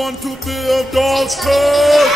want to be a doctor? Yeah.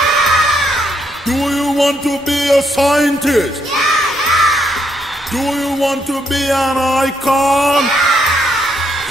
Do you want to be a scientist? Yeah. Do you want to be an icon?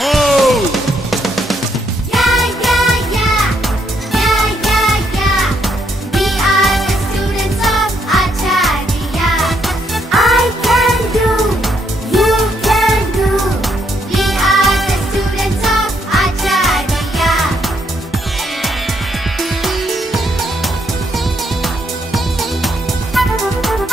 Oh.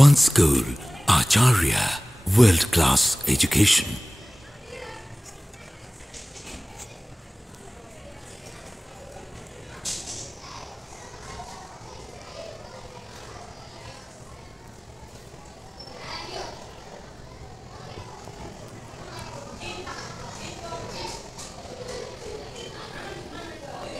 One school, Achariya, world-class education.